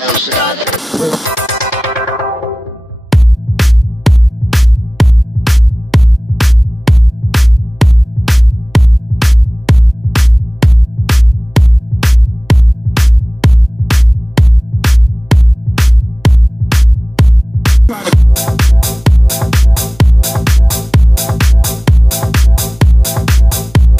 Try